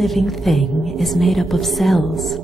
Living thing is made up of cells.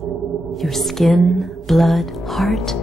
Your skin, blood, heart,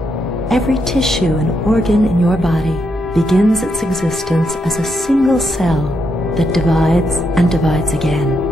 every tissue and organ in your body begins its existence as a single cell that divides and divides again.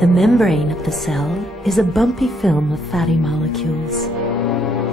The membrane of the cell is a bumpy film of fatty molecules.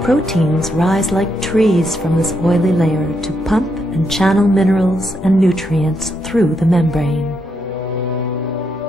Proteins rise like trees from this oily layer to pump and channel minerals and nutrients through the membrane.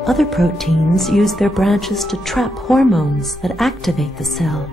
Other proteins use their branches to trap hormones that activate the cell.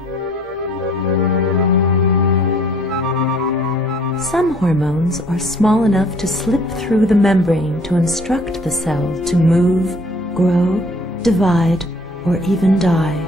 Some hormones are small enough to slip through the membrane to instruct the cell to move, grow, divide, or even die.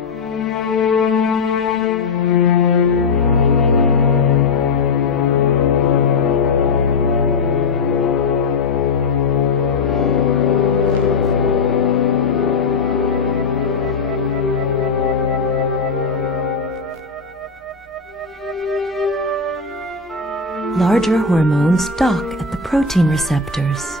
Larger hormones dock at the protein receptors.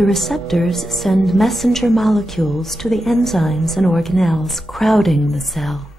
The receptors send messenger molecules to the enzymes and organelles crowding the cell.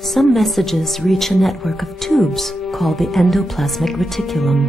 Some messages reach a network of tubes called the endoplasmic reticulum.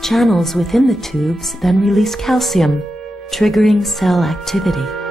Channels within the tubes then release calcium, triggering cell activity.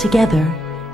Together,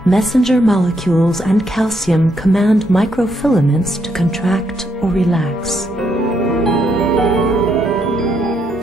messenger molecules and calcium command microfilaments to contract or relax.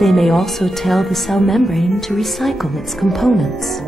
They may also tell the cell membrane to recycle its components.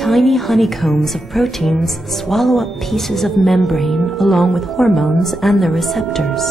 Tiny honeycombs of proteins swallow up pieces of membrane along with hormones and their receptors.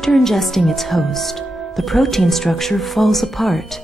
After ingesting its host, the protein structure falls apart,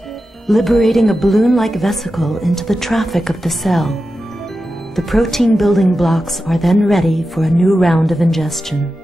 liberating a balloon-like vesicle into the traffic of the cell. The protein building blocks are then ready for a new round of ingestion.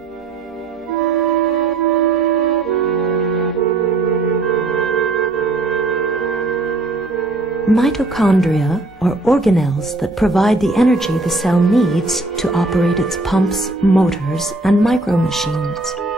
Mitochondria are organelles that provide the energy the cell needs to operate its pumps, motors, and micromachines.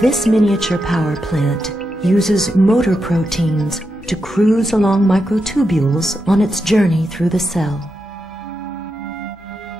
This miniature power plant uses motor proteins to cruise along microtubules on its journey through the cell.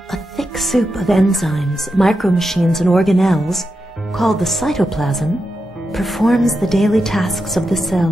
A thick soup of enzymes, micromachines, and organelles, called the cytoplasm, performs the daily tasks of the cell.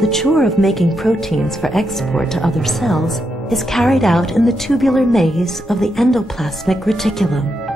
The chore of making proteins for export to other cells is carried out in the tubular maze of the endoplasmic reticulum.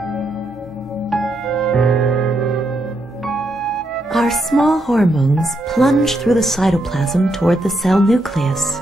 Small hormones plunge through the cytoplasm toward the cell nucleus.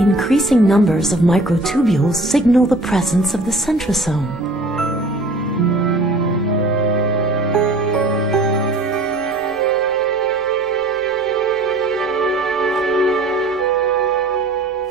Increasing numbers of microtubules signal the presence of the centrosome.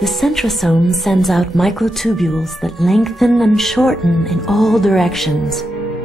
The centrosome sends out microtubules that lengthen and shorten in all directions,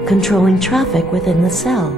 controlling traffic within the cell.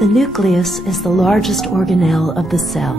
The nucleus is the largest organelle of the cell.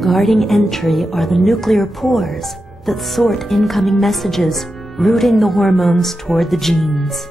Guarding entry are the nuclear pores that sort incoming messages, routing the hormones toward the genes.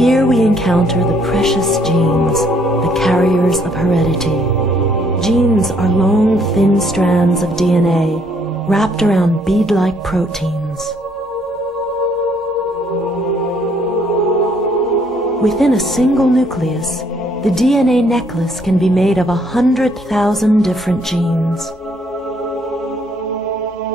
Here we encounter the precious genes, the carriers of heredity. Genes are long, thin strands of DNA wrapped around bead-like proteins. Within a single nucleus, the DNA necklace can be made of a hundred thousand different genes.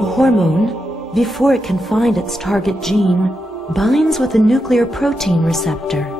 A hormone, before it can find its target gene, binds with a nuclear protein receptor.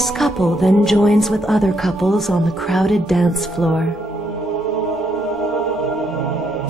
This couple then joins with other couples on the crowded dance floor.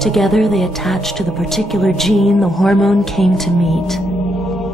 Together they attach to the particular gene the hormone came to meet.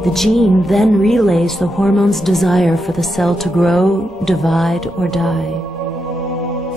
The gene then relays the hormone's desire for the cell to grow, divide, or die.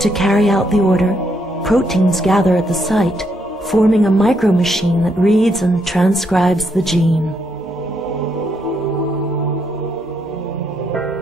To carry out the order, proteins gather at the site, forming a micromachine that reads and transcribes the gene.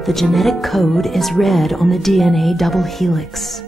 The genetic code is read on the DNA double helix.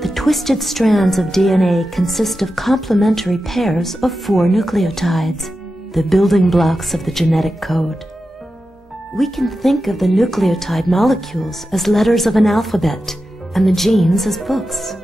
The twisted strands of DNA consist of complementary pairs of four nucleotides, the building blocks of the genetic code. We can think of the nucleotide molecules as letters of an alphabet and the genes as books.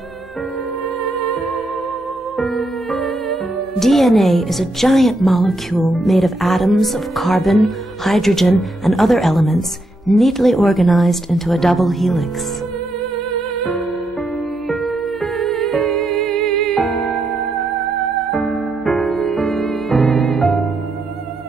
DNA is a giant molecule made of atoms of carbon, hydrogen, and other elements neatly organized into a double helix.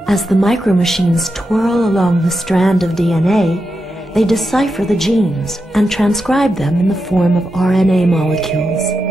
As the micromachines twirl along the strand of DNA, they decipher the genes and transcribe them in the form of RNA molecules.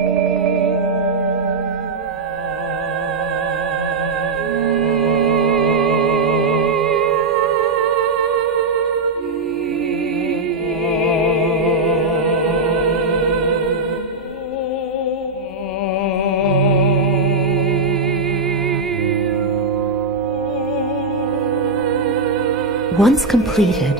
Completed,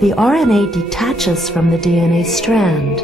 the RNA detaches from the DNA strand.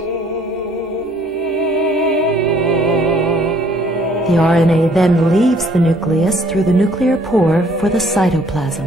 The RNA then leaves the nucleus through the nuclear pore for the cytoplasm.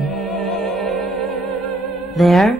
There,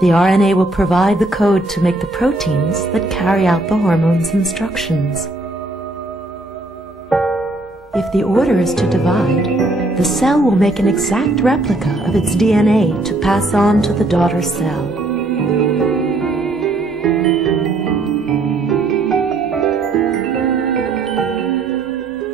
the RNA will provide the code to make the proteins that carry out the hormone's instructions. If the order is to divide, the cell will make an exact replica of its DNA to pass on to the daughter cell.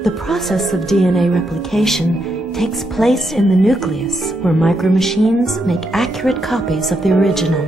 The process of DNA replication takes place in the nucleus, where micromachines make accurate copies of the original.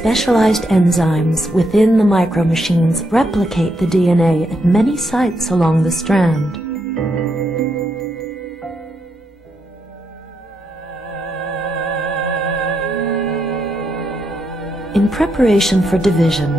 Specialized enzymes within the micromachines replicate the DNA at many sites along the strand. In preparation for division,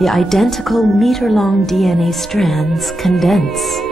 the identical meter-long DNA strands condense.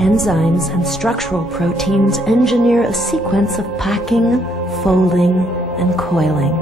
Enzymes and structural proteins engineer a sequence of packing, folding, and coiling.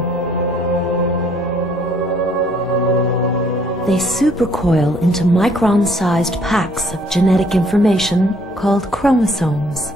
They supercoil into micron-sized packs of genetic information called chromosomes.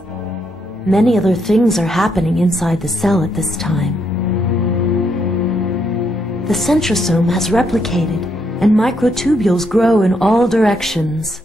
Many other things are happening inside the cell at this time. The centrosome has replicated, and microtubules grow in all directions.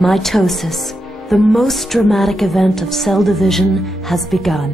Mitosis, the most dramatic event of cell division has begun.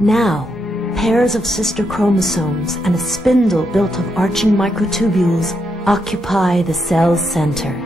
Now, pairs of sister chromosomes and a spindle built of arching microtubules occupy the cell's center.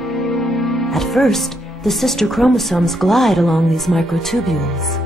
At first, the sister chromosomes glide along these microtubules.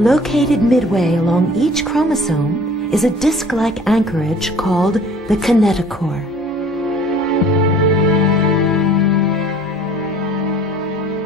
Located midway along each chromosome is a disc-like anchorage called the kinetochore.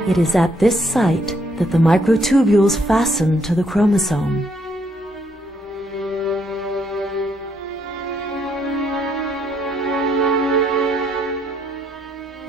It is at this site that the microtubules fasten to the chromosome.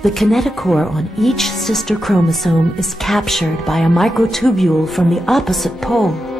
The kinetochore on each sister chromosome is captured by a microtubule from the opposite pole.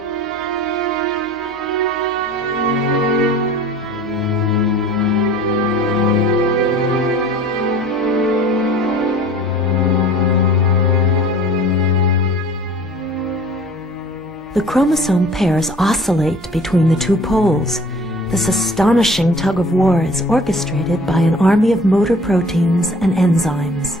The chromosome pairs oscillate between the two poles. This astonishing tug of war is orchestrated by an army of motor proteins and enzymes.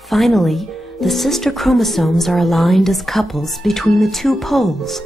Finally, the sister chromosomes are aligned as couples between the two poles.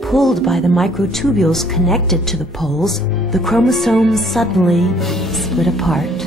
Pulled by the microtubules connected to the poles, the chromosomes suddenly split apart.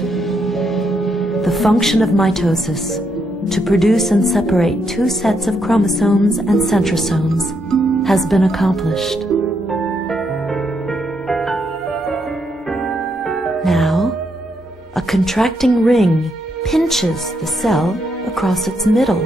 The function of mitosis to produce and separate two sets of chromosomes and centrosomes has been accomplished. Now, a contracting ring pinches the cell across its middle,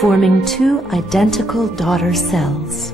forming two identical daughter cells.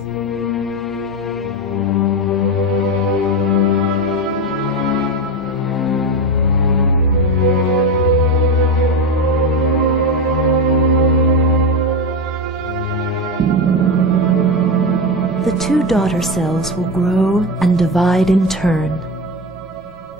Two daughter cells will grow and divide in turn.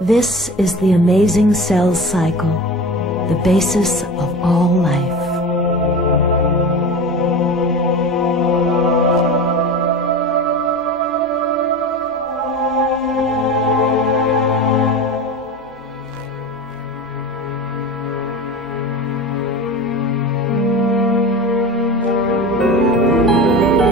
This is the amazing cell cycle, the basis of all life.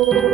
Música